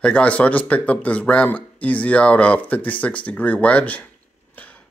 Hey guys, so I just picked up this Ram EZ Out uh, 56 degree wedge.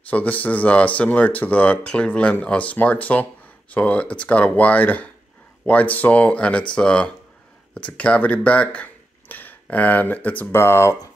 So this is uh, similar to the Cleveland uh, Smart Sole. So it's got a wide, wide sole and it's a, uh, it's a cavity back, and it's about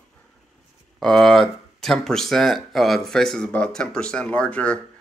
10%. Uh, uh, the face is about 10% larger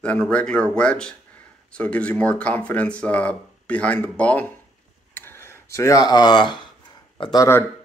than a regular wedge, so it gives you more confidence behind the ball. So yeah, I thought I'd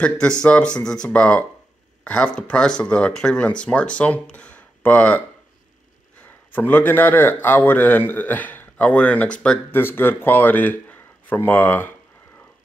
picked this up since it's about half the price of the Cleveland Smart Sole. But from looking at it, I wouldn't I wouldn't expect this good quality from a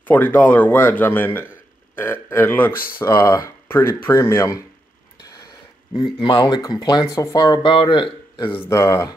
$40 wedge. I mean, it, it looks uh, pretty premium. My only complaint so far about it is the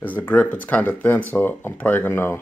is the grip. It's kind of thin, so I'm probably gonna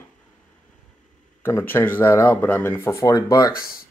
gonna change that out. But I mean, for 40 bucks,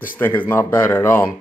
this thing is not bad at all.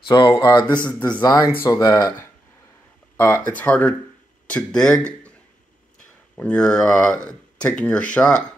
So uh, this is designed so that uh, it's harder to dig when you're uh, taking your shot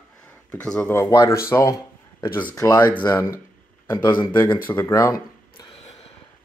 because of the wider sole. It just glides and, and doesn't dig into the ground.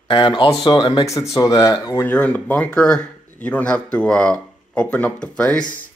And also it makes it so that when you're in the bunker, you don't have to uh, open up the face.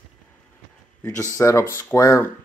You just set up square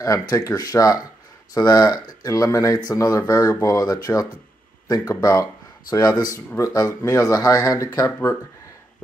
and take your shot so that eliminates another variable that you have to think about. So yeah, this uh, me as a high handicapper,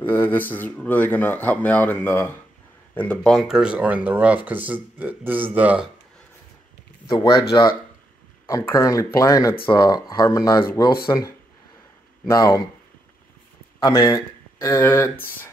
uh, this is really gonna help me out in the in the bunkers or in the rough because this, this is the the wedge I, I'm currently playing. It's a harmonized Wilson. Now, I mean it's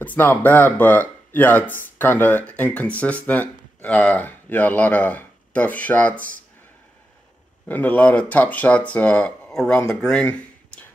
it's not bad, but yeah, it's kind of inconsistent. Uh, yeah, a lot of tough shots and a lot of top shots uh, around the green.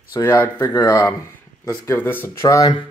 So yeah, I'd figure um, let's give this a try,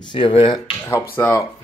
see if it helps out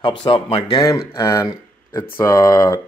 helps out my game, and it's uh,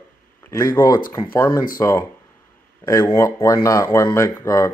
legal, it's conforming. So hey, wh why not? Why make uh,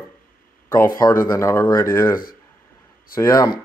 golf harder than it already is? So yeah,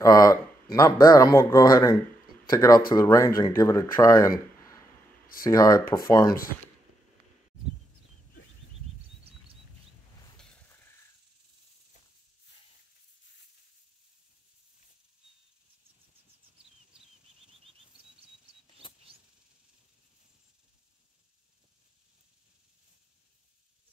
uh, not bad. I'm gonna go ahead and take it out to the range and give it a try and see how it performs.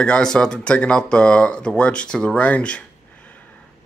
Hey guys, so after taking out the, the wedge to the range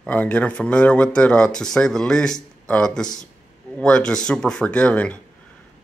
uh, and getting familiar with it, uh, to say the least, uh, this wedge is super forgiving. It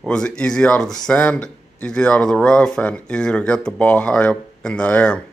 was easy out of the sand, easy out of the rough, and easy to get the ball high up in the air.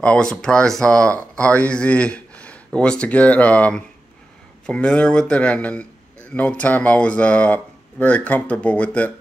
I was surprised how, how easy it was to get um, familiar with it, and in no time I was uh, very comfortable with it.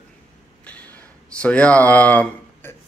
So yeah, um,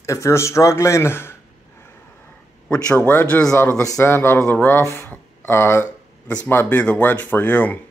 if you're struggling with your wedges out of the sand, out of the rough, uh, this might be the wedge for you.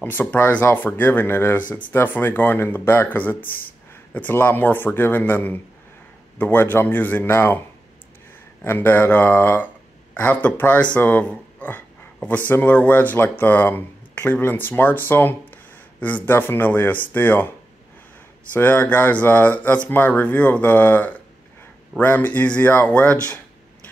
I'm surprised how forgiving it is. It's definitely going in the back because it's it's a lot more forgiving than the wedge I'm using now. And at uh, half the price of of a similar wedge like the um, Cleveland Smart Sole, this is definitely a steal. So yeah, guys, uh, that's my review of the Ram EZ Out Wedge.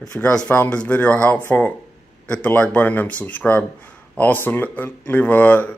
If you guys found this video helpful, hit the like button and subscribe. Also, uh, leave a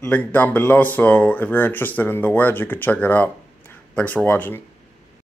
link down below so if you're interested in the wedge, you could check it out. Thanks for watching.